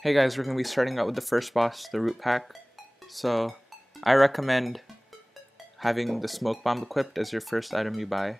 Hey guys, we're going to be starting out with the first boss, the root pack. So, I recommend having the smoke bomb equipped as your first item you buy.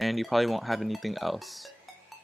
And you probably won't have anything else.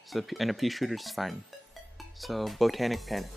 So, and a pea shooter is fine. So, Botanic Panic.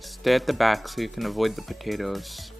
Stay at the back so you can avoid the potatoes.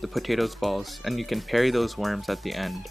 The potatoes balls. And you can parry those worms at the end.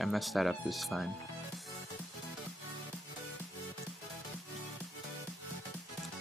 I messed that up, it's fine.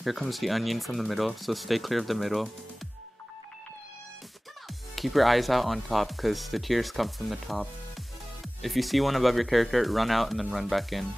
Here comes the onion from the middle, so stay clear of the middle. Keep your eyes out on top, because the tears come from the top. If you see one above your character, run out and then run back in.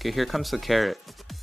Okay, here comes the carrot.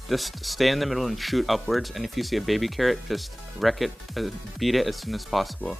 Just stay in the middle and shoot upwards, and if you see a baby carrot, just wreck it, uh, beat it as soon as possible.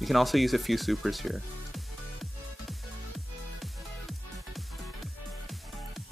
You can also use a few supers here.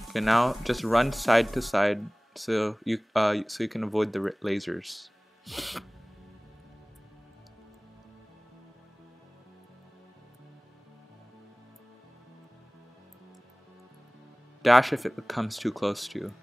Okay, now just run side to side so you uh, so you can avoid the lasers. Dash if it becomes too close to you.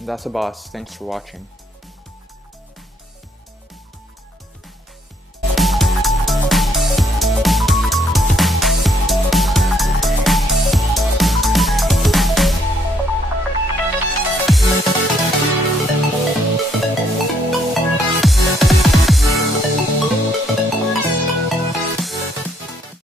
That's a boss. Thanks for watching.